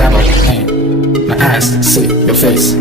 double pain. My eyes see your face,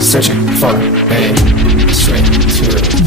searching for a straight to it.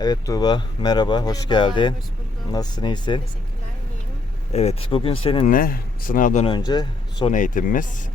Evet Tuğba, merhaba, hoş geldin. Hoş. Nasılsın, iyisin? Teşekkürler, iyiyim. Evet, bugün seninle sınavdan önce son eğitimimiz.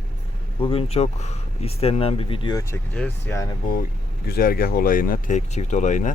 Bugün çok istenilen bir video çekeceğiz. Yani bu güzergah olayını, tek çift olayını.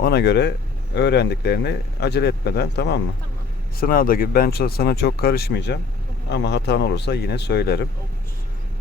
Ona göre öğrendiklerini acele etmeden tamam mı? Tamam. Sınavda gibi ben sana çok karışmayacağım. Ama hatan olursa yine söylerim.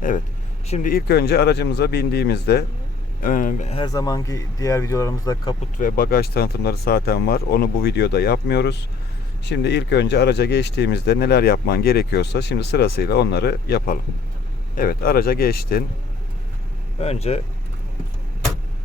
Evet. Şimdi ilk önce aracımıza bindiğimizde e, her zamanki diğer videolarımızda kaput ve bagaj tanıtımları zaten var. Onu bu videoda yapmıyoruz. Şimdi ilk önce araca geçtiğimizde neler yapman gerekiyorsa şimdi sırasıyla onları yapalım. Evet, araca geçtin. Önce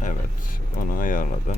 evet, onu ayarladın.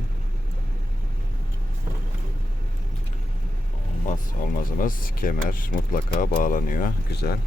Olmaz olmazımız kemer mutlaka bağlanıyor. Güzel.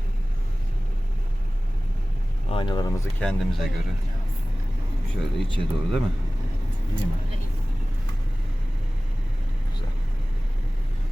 Aynalarımızı kendimize göre şöyle içe doğru değil mi? İyi mi? Güzel.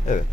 Evet.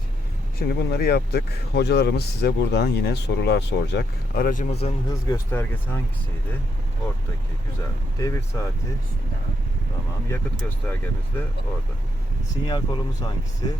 Şimdi bunları yaptık. Hocalarımız size buradan yine sorular soracak. Aracımızın hız göstergesi hangisiydi? Ortadaki. Güzel. Devir saati. Tamam. Yakıt göstergemiz de orada. Sinyal kolumuz hangisi?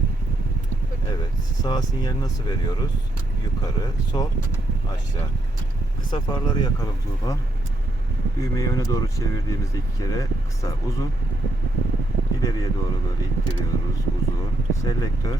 Evet. Sağ sinyali nasıl veriyoruz? Yukarı, sol, aşağı. Kısa farları yakalım Tuğba. Düğmeyi öne doğru çevirdiğimizde iki kere kısa, uzun. İleriye doğru böyle ittiriyoruz, uzun. Selektör,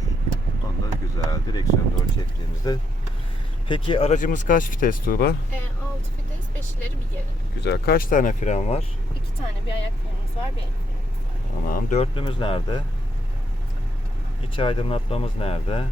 onda güzel. Direksiyon doğru çektiğimizde. Peki aracımız kaç vites Tuğba? E, 6 vites, 5 ileri bir geri. Güzel. Kaç tane fren var? 2 tane bir ayak frenimiz var, bir el frenimiz var. Tamam. Dörtlümüz nerede? İç aydınlatmamız nerede?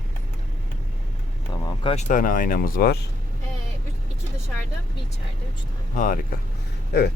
Tamam. Kaç tane aynamız var? E, 2 dışarıda, bir içeride, 3 tane. Harika. Evet.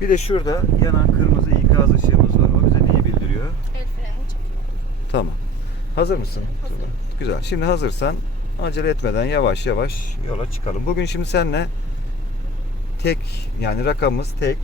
Bir de şurada yanan kırmızı ikaz ışığımız var. O bize neyi bildiriyor? El freni çekiyor. Tamam. Hazır mısın? Hazırım. Güzel. Şimdi hazırsan acele etmeden yavaş yavaş yola çıkalım. Bugün şimdi seninle tek yani rakamımız tek.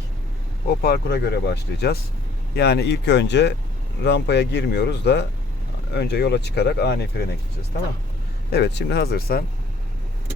O parkura göre başlayacağız. Yani ilk önce rampaya girmiyoruz da önce yola çıkarak ani frene gideceğiz. Tamam mı? Evet şimdi hazırsan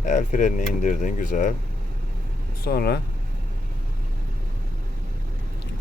el frenini indirdin güzel. Sonra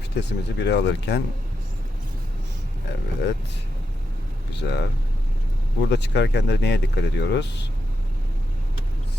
vitesimizi bire alırken evet güzel. Burada çıkarken de neye dikkat ediyoruz?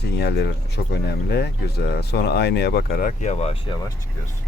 Sinyalleri çok önemli. Güzel. Sonra aynaya bakarak yavaş yavaş çıkıyorsun.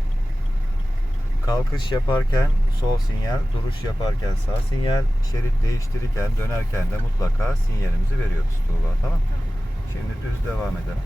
Kalkış yaparken sol sinyal, duruş yaparken sağ sinyal, şerit değiştirirken, dönerken de mutlaka sinyalimizi veriyoruz Tuğba. Tamam Şimdi düz devam edelim.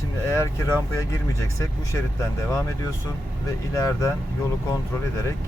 Şimdi eğer ki rampaya girmeyeceksek bu şeritten devam ediyorsun ve ileriden yolu kontrol ederek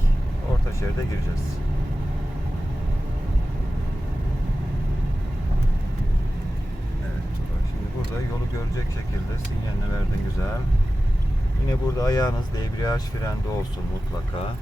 orta şeride gireceğiz. Evet. Şimdi burada yolu görecek şekilde sinyalini verdin güzel. Yine burada ayağınız debriyaj frende olsun mutlaka.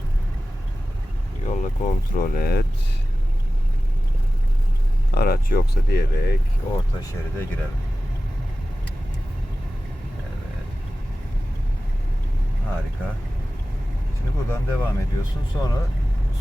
Yolla kontrol et. Araç yoksa diyerek orta şeride girelim. Evet. Harika. Şimdi buradan devam ediyorsun. Sonra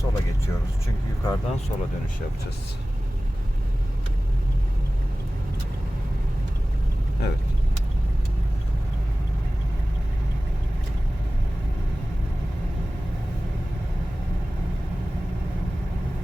sola geçiyoruz. Çünkü yukarıdan sola dönüş yapacağız. Evet.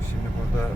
Şimdi burada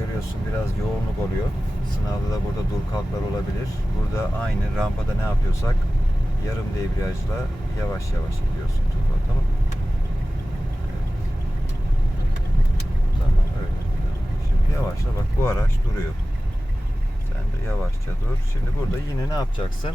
görüyorsun biraz yoğunluk oluyor. Sınavda da burada dur kalklar olabilir. Burada aynı rampada ne yapıyorsak yarım debriyajla yavaş yavaş gidiyorsun Tuğba tamam? Evet. Tamam öyle. Şimdi yavaşla bak bu araç duruyor. Sen de yavaşça dur. Şimdi burada yine ne yapacaksın?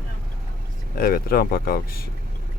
Evet rampa kalkış.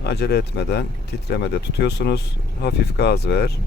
Acele etmeden titremede tutuyorsunuz. Hafif gaz ver.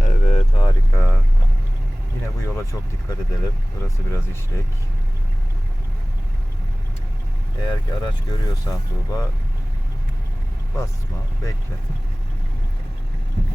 Evet harika. Yine bu yola çok dikkat edelim. Burası biraz işlek. Eğer ki araç görüyorsan Tuğba basma, bekle.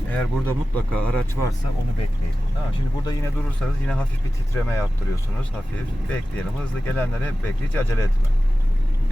Eğer burada mutlaka araç varsa onu bekleyin. Tamam, şimdi burada yine durursanız yine hafif bir titreme yaptırıyorsunuz. Hafif. Bekleyelim. Hızlı gelenleri hep bekle. Hiç acele etme.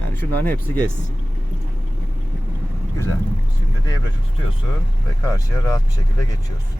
Yani şunların hepsi geçsin. Güzel. Şimdi debriyajı tutuyorsun ve karşıya rahat bir şekilde geçiyorsun.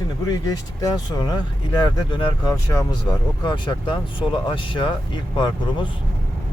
Şimdi burayı geçtikten sonra ileride döner kavşağımız var. O kavşaktan sola aşağı ilk parkurumuz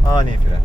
ani fren.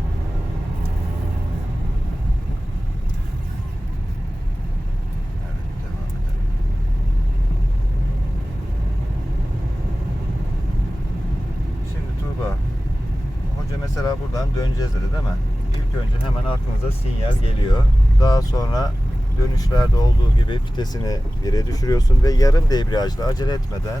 Mesela buradan döneceğiz dedi değil mi? İlk önce hemen aklınıza sinyal geliyor. Daha sonra dönüşlerde olduğu gibi vitesini bire düşürüyorsun ve yarım debriyajla acele etmeden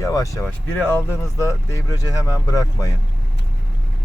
yavaş yavaş. Biri aldığınızda debriyajı hemen bırakmayın.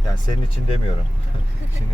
Yani senin için demiyorum. Şimdi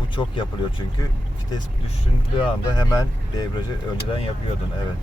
bu çok yapılıyor çünkü vites düşündüğü anda hemen debriyajı önceden yapıyordun evet.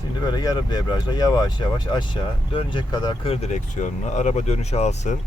Şimdi böyle yarım debriyajla yavaş yavaş aşağı dönecek kadar kır direksiyonunu. Araba dönüş alsın.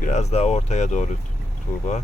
Biraz daha ortaya doğru Tuğba.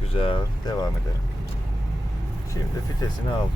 Güzel. Devam edelim. Şimdi vitesini al.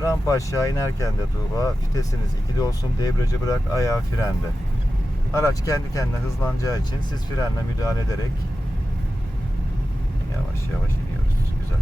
Rampa aşağı inerken de Tuğba vitesiniz 2'de olsun debriyajı bırak ayağı frende. Araç kendi kendine hızlanacağı için siz frenle müdahale ederek yavaş yavaş iniyoruz. Güzel.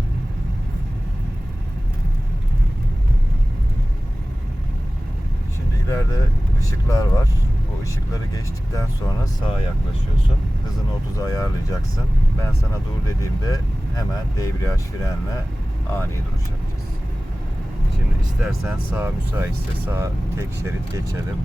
Şimdi ileride ışıklar var. O ışıkları geçtikten sonra sağa yaklaşıyorsun. Hızını 30'a ayarlayacaksın. Ben sana dur dediğimde hemen debriyaj frenle ani duruş yapacağız. Şimdi istersen sağ müsaitse sağ tek şerit geçelim.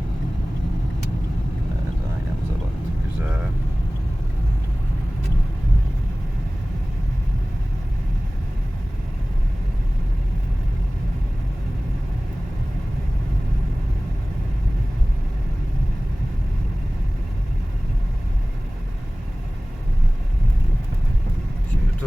Evet aynamıza baktık. Güzel.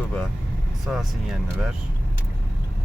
Tuğba sağ sinyalini ver.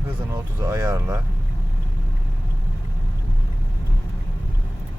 Hızını 30'a ayarla.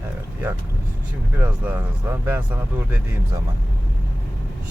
Evet yaklaş. Şimdi biraz daha hızlan. Ben sana dur dediğim zaman.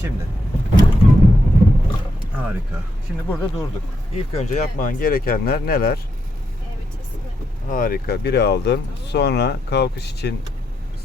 Şimdi. Harika. Şimdi burada durduk. İlk önce yapman gerekenler neler? Harika. Biri aldın. Sonra kalkış için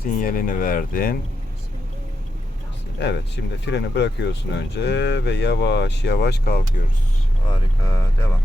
sinyalini verdin. Evet, şimdi freni bırakıyorsun önce ve yavaş yavaş kalkıyoruz. Harika, devam.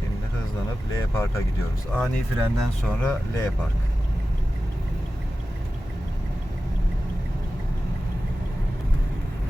Şimdi hızlanıp L parka gidiyoruz. Ani frenden sonra L park.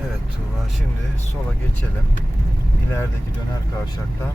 Evet Tuğba, şimdi sola geçelim. İlerideki döner kavşaktan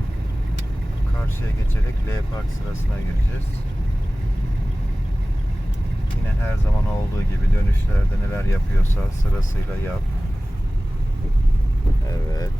karşıya geçerek L park sırasına gireceğiz. Yine her zaman olduğu gibi dönüşlerde neler yapıyorsa sırasıyla yap. Evet.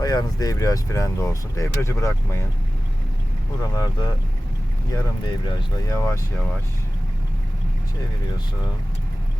Ayağınız debriyaj frende olsun. Debriyajı bırakmayın. Buralarda yarım debriyajla yavaş yavaş çeviriyorsun.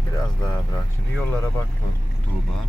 Biraz daha bırak şimdi. Yollara bakma Tuğba.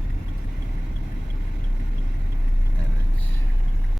Evet.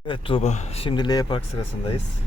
Evet Tuğba. Şimdi L Park sırasındayız.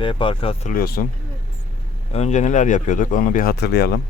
L Park'ı hatırlıyorsun. evet. Önce neler yapıyorduk onu bir hatırlayalım.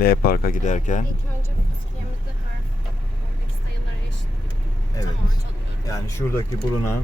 L Park'a giderken. İlk önce fıskiyemizde harf oradaki sayılara eşit. Evet. Yani şuradaki bulunan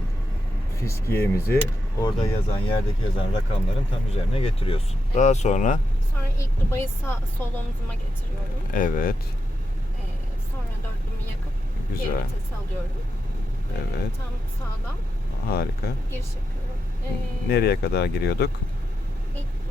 fiskiyemizi orada yazan, yerdeki yazan rakamların tam üzerine getiriyorsun. Daha sonra Sonra ilk dubayı sağ, sol omzuma getiriyorum. evet, Ee, sonra dörtlümü yakıp Güzel. geri vitesi alıyorum. Ee, Evet. Tam sağdan harika. giriş yapıyorum. Ee, Nereye kadar giriyorduk?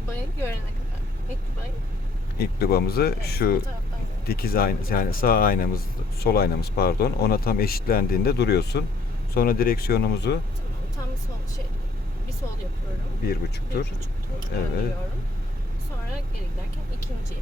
İlk dubayı görene kadar. İlk dubamızı evet, şu dikiz ayna yani sağ aynamız, sol aynamız pardon. Ona tam eşitlendiğinde duruyorsun. Sonra direksiyonumuzu Tamam, tam sol şey, bir sol yapıyorum. bir buçuk Bir tur. buçuk tur Evet. Sonra geri giderken ikinci.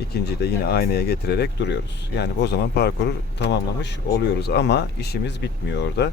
İkinciyi de yine Evet. aynaya getirerek duruyoruz. Yani o zaman parkuru tamamlamış Tamamlamış. oluyoruz ama işimiz bitmiyor orada.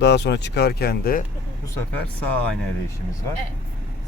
Daha sonra çıkarken de bu sefer sağ aynayla işimiz var. Evet.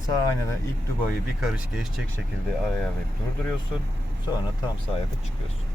Sağ aynada ilk dubayı bir karış geçecek şekilde ayarlayıp durduruyorsun. Sonra tam sağ yapıp çıkıyorsun.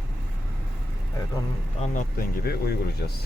Evet onun anlattığın gibi uygulayacağız.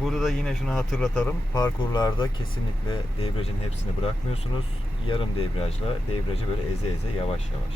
Burada da yine şunu hatırlatalım. Parkurlarda kesinlikle debriyajın hepsini bırakmıyorsunuz. Yarım debriyajla debriyajı böyle eze eze yavaş yavaş.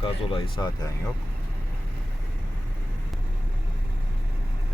Gaz olayı zaten yok.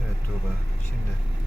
Evet Tuğba. Şimdi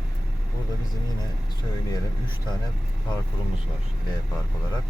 burada bizim yine söyleyelim 3 tane parkurumuz var L park olarak.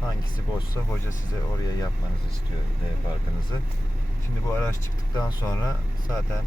Hangisi boşsa hoca size oraya yapmanızı istiyor L parkınızı. Şimdi bu araç çıktıktan sonra zaten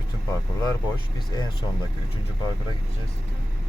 Bütün parkurlar boş. Biz en sondaki üçüncü parkura gideceğiz.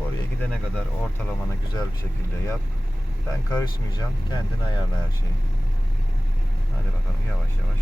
Oraya gidene kadar ortalamanı güzel bir şekilde yap. Ben karışmayacağım. Kendin ayarla her şeyi. Hadi bakalım yavaş yavaş.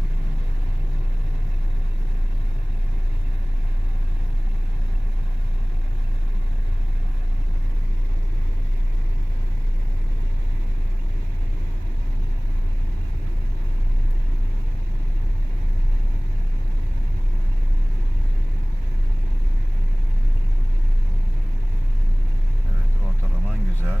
Evet ortalaman güzel.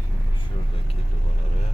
Şimdi şuradaki duvarları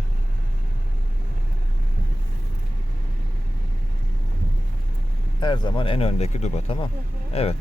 her zaman en öndeki duba tamam. Evet.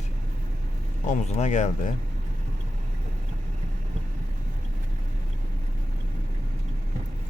Omuzuna geldi.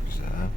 Güzel.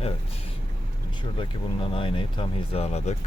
Evet. Şuradaki bulunan aynayı tam hizaladık.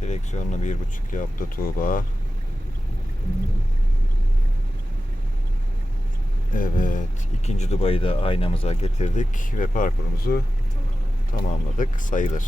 Direksiyonunu bir buçuk yaptı Tuğba. Evet. ikinci dubayı da aynamıza getirdik ve parkurumuzu tamamladık sayılır.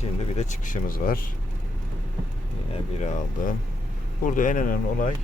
Şimdi bir de çıkışımız var. Yine biri aldım. Burada en önemli olay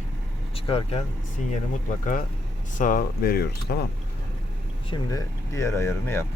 çıkarken sinyali mutlaka sağ veriyoruz. Tamam. Şimdi diğer ayarını yap.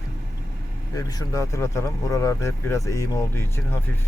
Ve bir şunu da hatırlatalım. Buralarda hep biraz eğim olduğu için hafif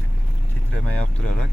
titreme yaptırarak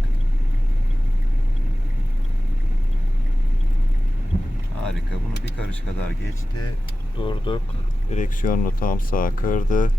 Harika. Bunu bir karış kadar geçti. Durduk. Direksiyonunu tam sağa kırdı.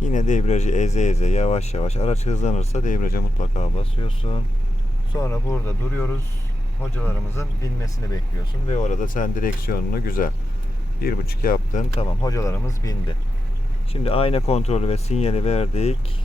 Yine debriyajı eze eze yavaş yavaş. Araç hızlanırsa debriyaja mutlaka basıyorsun. Sonra burada duruyoruz. Hocalarımızın binmesini bekliyorsun ve orada sen direksiyonunu güzel bir buçuk yaptın. Tamam hocalarımız bindi. Şimdi ayna kontrolü ve sinyali verdik.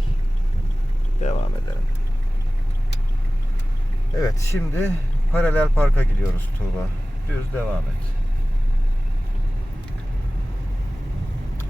Devam edelim. Evet şimdi paralel parka gidiyoruz Tuğba. Düz devam et.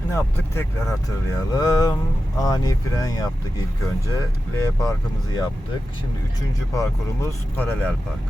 Ne yaptık tekrar hatırlayalım. Ani fren yaptık ilk önce. L parkımızı yaptık. Şimdi üçüncü parkurumuz paralel park.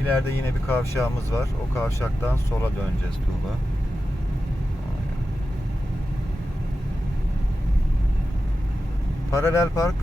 İleride yine bir kavşağımız var. O kavşaktan sola döneceğiz Tuğba. Paralel park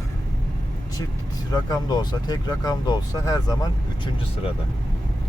çift rakamda olsa, tek rakamda olsa her zaman üçüncü sırada.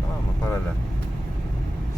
Tamam mı? Paralel.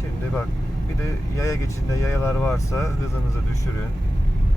Şimdi bak bir de yaya geçinde yayalar varsa hızınızı düşürün.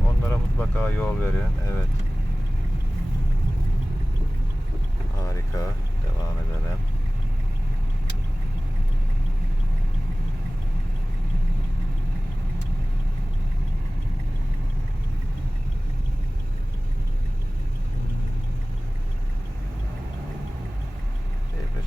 Onlara mutlaka yol verin. Evet. Harika. Devam edelim.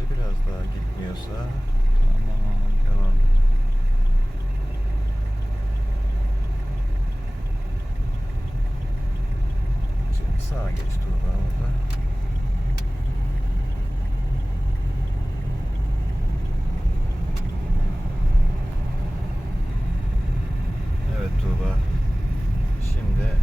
Debriyajı biraz daha gitmiyorsa tamam devam. Şimdi sağa geç Tuğba orada. Evet Tuğba. Şimdi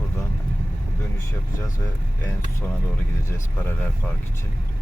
buradan dönüş yapacağız ve en sona doğru gideceğiz paralel park için.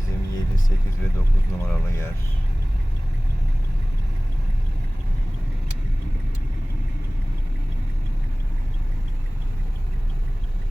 Bizim 7, 8 ve 9 numaralı yer.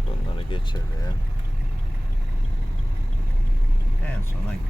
Bunları geçelim. En sona git.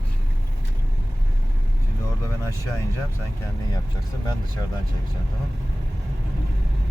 Şimdi orada ben aşağı ineceğim. Sen kendin yapacaksın. Ben dışarıdan çekeceğim tamam?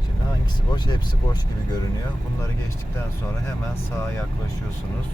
Şimdi hangisi boş? Hepsi boş gibi görünüyor. Bunları geçtikten sonra hemen sağa yaklaşıyorsunuz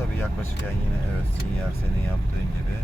tabii yaklaşırken yine evet sinyal senin yaptığın gibi.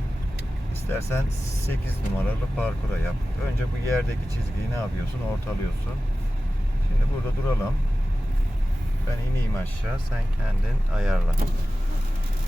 İstersen 8 numaralı parkura yap. Önce bu yerdeki çizgiyi ne yapıyorsun? Ortalıyorsun. Şimdi burada duralım. Ben ineyim aşağı. Sen kendin ayarla.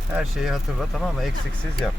Her şeyi hatırla tamam mı? Eksiksiz yap.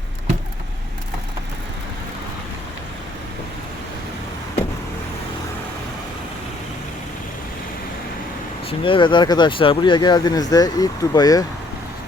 Şimdi evet arkadaşlar buraya geldiğinizde ilk Dubai'yi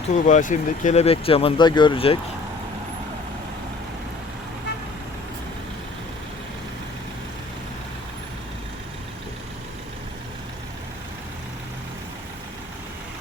Tuğba şimdi kelebek camında görecek.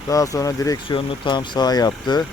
Daha sonra direksiyonunu tam sağa yaptı.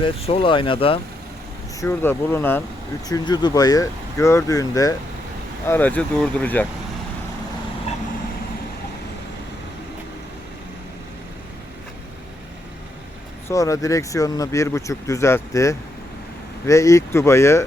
Ve sol aynadan şurada bulunan 3. Dubai'yi gördüğünde aracı durduracak. Sonra direksiyonunu bir buçuk düzeltti. Ve ilk Dubai'yi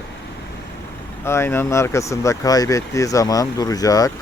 aynanın arkasında kaybettiği zaman duracak.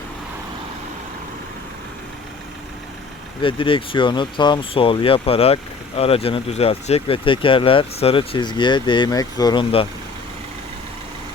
Ve direksiyonu tam sol yaparak aracını düzeltecek ve tekerler sarı çizgiye değmek zorunda.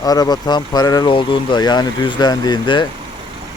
Araba tam paralel olduğunda yani düzlendiğinde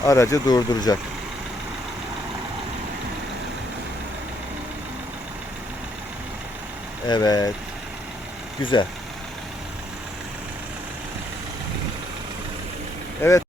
aracı durduracak. Evet. Güzel. Evet.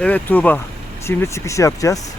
Evet Tuğba. Şimdi çıkış yapacağız.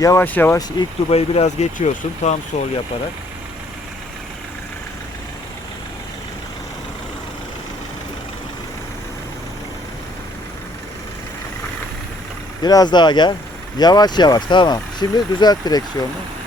Yavaş yavaş ilk Dubai'yi biraz geçiyorsun tam sol yaparak. Biraz daha gel. Yavaş yavaş tamam. Şimdi düzelt direksiyonunu.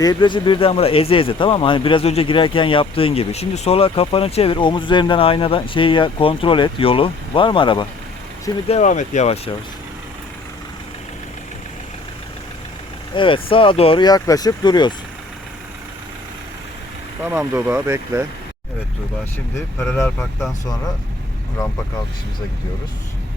Debriyajı birden bırak eze eze tamam mı? Hani biraz önce girerken yaptığın gibi. Şimdi sola kafanı çevir. Omuz üzerinden aynadan şeyi ya- kontrol et yolu. Var mı araba? Şimdi devam et yavaş yavaş. Evet sağa doğru yaklaşıp duruyorsun. Tamam Tuğba bekle. Evet Tuğba şimdi paralel parktan sonra rampa kalkışımıza gidiyoruz.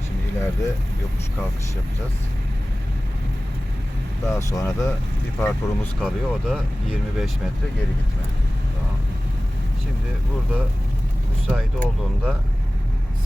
Şimdi ileride yokuş kalkış yapacağız. Daha sonra da bir parkurumuz kalıyor. O da 25 metre geri gitme. Tamam. Şimdi burada müsait olduğunda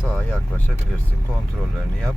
sağa yaklaşabilirsin. Kontrollerini yap.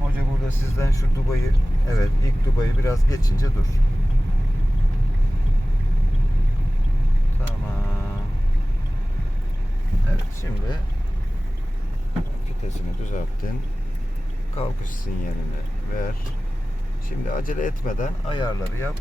Hoca burada sizden şu Dubai'yi evet ilk Dubai'yi biraz geçince dur. Tamam. Evet şimdi vitesini düzelttin. Kalkış sinyalini ver. Şimdi acele etmeden ayarları yap.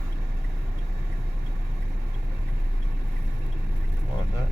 Orada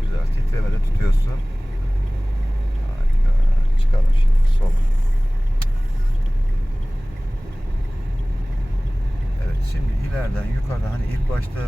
güzel titremede tutuyorsun. Harika. Çıkalım şimdi sola. Evet şimdi ileriden yukarıdan hani ilk başta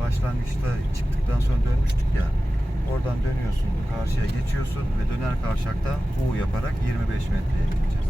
başlangıçta çıktıktan sonra dönmüştük ya. Oradan dönüyorsun, karşıya geçiyorsun ve döner kavşakta U yaparak 25 metreye gideceğiz.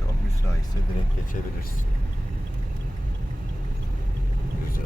Yol müsaitse direkt geçebilirsin. Güzel.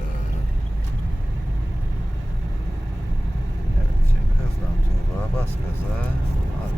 Evet şimdi bas gaza. Al.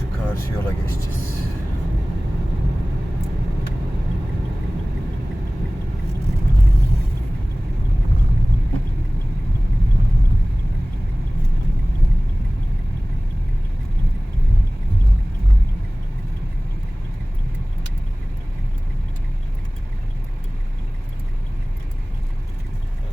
Şu karşı yola geçeceğiz.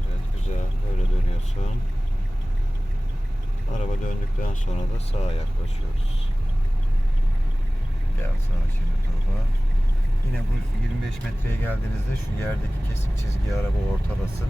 Evet güzel böyle dönüyorsun. Araba döndükten sonra da sağa yaklaşıyoruz. Gel sağa şimdi Tuğba. Yine bu 25 metreye geldiğinizde şu yerdeki kesik çizgiyi araba ortalasın.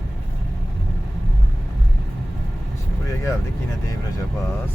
Şimdi buraya geldik. Yine debriyaja bas.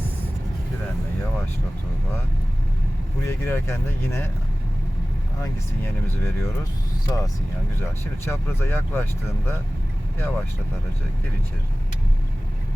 Frenle yavaşla Tuğba. Buraya girerken de yine hangi sinyalimizi veriyoruz? Sağ sinyal. Güzel. Şimdi çapraza yaklaştığında yavaşlat aracı. Gir içeri.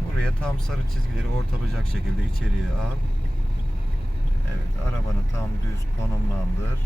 Buraya tam sarı çizgileri ortalayacak şekilde içeriye al. Evet. Arabanı tam düz konumlandır.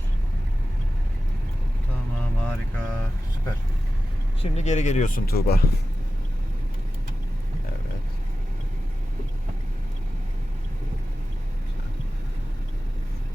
Tamam. Harika. Süper. Şimdi geri geliyorsun Tuğba. Evet.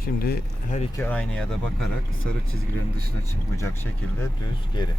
Şimdi her iki aynaya da bakarak sarı çizgilerin dışına çıkmayacak şekilde düz geri.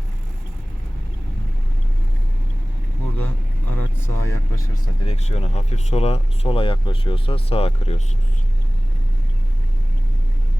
Burada araç sağa yaklaşırsa direksiyonu hafif sola, sola yaklaşıyorsa sağa kırıyorsunuz.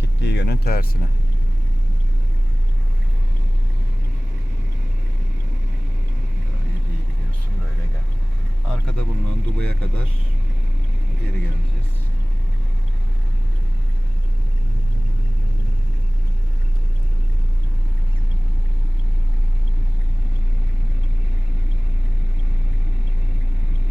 Gittiği yönün tersine. Gayet iyi gidiyorsun böyle gel. Arkada bulunan Dubai'ye kadar geri geleceğiz.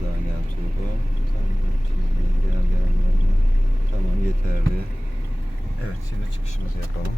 Biraz daha gel Tuğba. Tamam, çizgi. Gel gel gel. gel. Tamam yeterli. Evet şimdi çıkışımızı yapalım.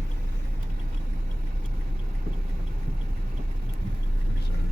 Güzel.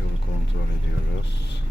Yolu kontrol ediyoruz.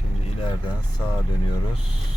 Şimdi ileriden sağa dönüyoruz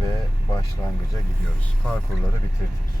ve başlangıca gidiyoruz. Parkurları bitirdik.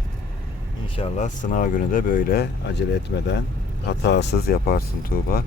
İnşallah sınav günü de böyle acele etmeden hatasız yaparsın Tuğba.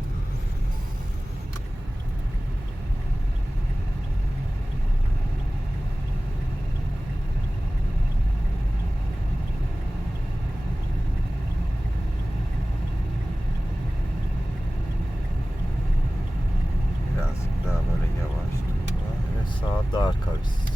Birazcık daha böyle yavaş durma ve sağa dar kavis.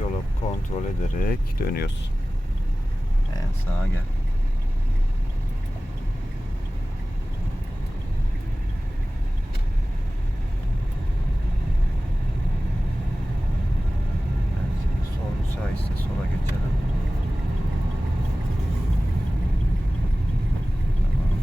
Yolu kontrol ederek dönüyorsun. En sağa gel. Evet, şimdi sol müsaitse sola geçelim. Tamam.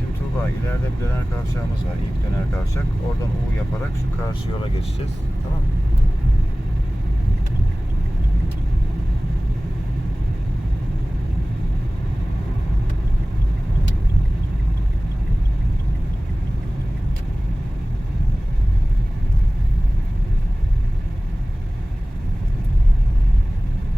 Şimdi Tuğba ileride bir döner kavşağımız var. İlk döner kavşak. Oradan U yaparak şu karşı yola geçeceğiz. Tamam mı?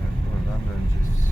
Evet buradan döneceğiz.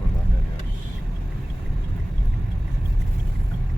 Buradan dönüyoruz.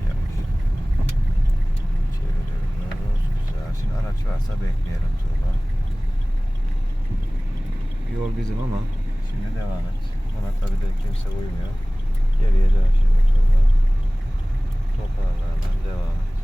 Yavaş. Çeviriyoruz. Güzel. Şimdi araç varsa bekleyelim Tuğba. Bizim ama şimdi devam et. Buna tabii de kimse uymuyor. Geriye dön şimdi Tuğba. Toparla hemen devam et.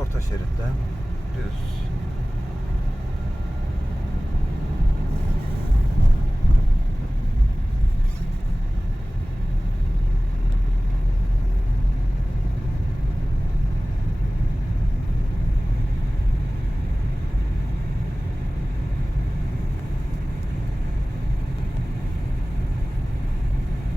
Orta şeritten düz.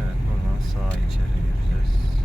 Evet buradan sağa içeri gireceğiz.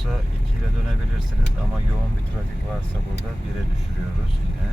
Boşsa 2 ile dönebilirsiniz ama yoğun bir trafik varsa burada 1'e düşürüyoruz yine.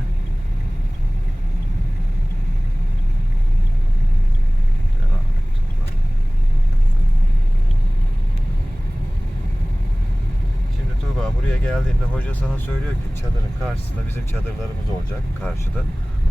Şimdi Tuğba buraya geldiğinde hoca sana söylüyor ki çadırın karşısında bizim çadırlarımız olacak karşıda.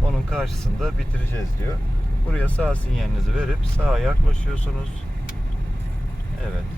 Onun karşısında bitireceğiz diyor. Buraya sağ sinyalinizi verip sağa yaklaşıyorsunuz. Evet.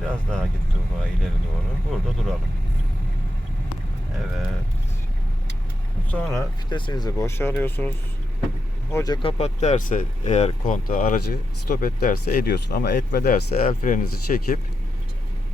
Biraz daha git Tuğba ileri doğru. Burada duralım. Evet. Sonra vitesinizi boşa alıyorsunuz. Hoca kapat derse eğer konta aracı stop et derse ediyorsun. Ama etme derse el freninizi çekip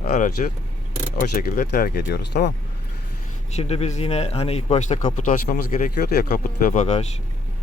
aracı o şekilde terk ediyoruz. Tamam. Şimdi biz yine hani ilk başta kaputu açmamız gerekiyordu ya kaput ve bagaj.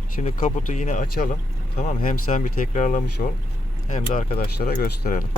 Şimdi kaputu yine açalım. Tamam hem sen bir tekrarlamış ol hem de arkadaşlara gösterelim.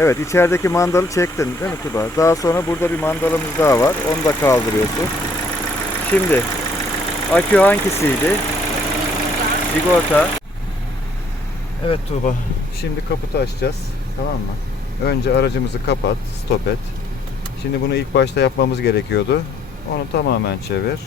Evet içerideki mandalı çektin değil mi Tuba? Daha sonra burada bir mandalımız daha var. Onu da kaldırıyorsun. Şimdi akü hangisiydi? Sigorta. Evet Tuğba. Şimdi kaputu açacağız. Tamam mı? Önce aracımızı kapat, stop et. Şimdi bunu ilk başta yapmamız gerekiyordu. Onu tamamen çevir.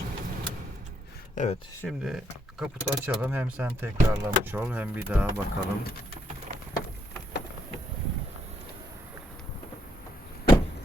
Evet şimdi kaputu açalım. Hem sen tekrarlamış ol hem bir daha bakalım.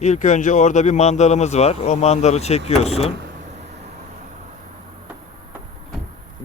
İlk önce orada bir mandalımız var. O mandalı çekiyorsun.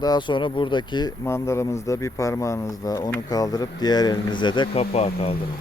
Daha sonra buradaki mandalımızda bir parmağınızla onu kaldırıp diğer elinize de kapağı kaldırın.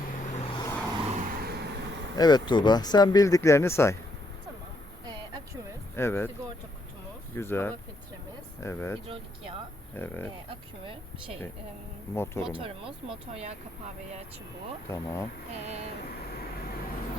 Evet Tuğba, sen bildiklerini say. Tamam. Ee, akümüz, Evet, sigorta kutumuz, Güzel. hava filtremiz, evet, hidrolik yağ, evet. e, akümü, şey, Şey, em, motoru mu? motorumuz, motor yağ kapağı ve yağ çubuğu, Tamam. e,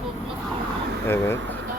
soğutma suyumuz, Evet. bu da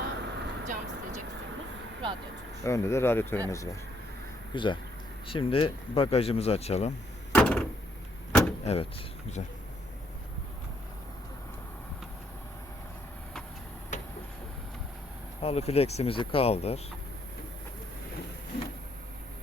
cam silecek suyumuz, radyatör. Önde de radyatörümüz var. Güzel. Şimdi bagajımızı açalım. Evet, güzel. Halı fleximizi kaldır.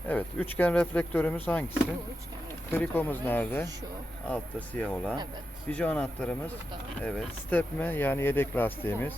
Evet, üçgen reflektörümüz hangisi? Bu üçgen Krikomuz nerede? Şu, Altta siyah olan. evet. Vijo anahtarımız. Burada. Evet. Stepme yani yedek lastiğimiz.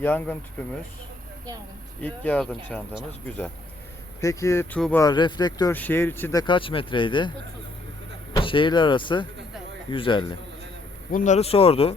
Yangın tüpümüz. Yangın tüpü, İlk yardım ilk çantamız. çantası. Güzel. Peki Tuğba reflektör şehir içinde kaç metreydi? 30, Şehirler arası 150. 150. Bunları sordu.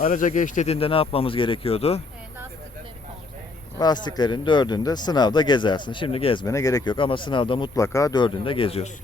Araca geç dediğinde ne yapmamız gerekiyordu? E, lastikleri kontrol edeceğiz. Lastiklerin dördünde sınavda gezersin. Şimdi gezmene gerek yok ama sınavda mutlaka dördünde geziyorsun.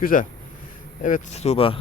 Güzel. Evet Tuğba.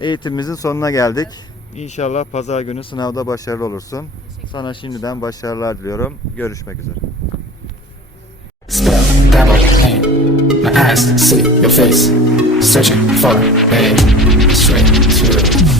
Eğitimimizin sonuna geldik. İnşallah pazar günü sınavda başarılı olursun. Sana şimdiden başarılar diliyorum. Görüşmek üzere. Pain. My eyes see your face. Searching for a straight to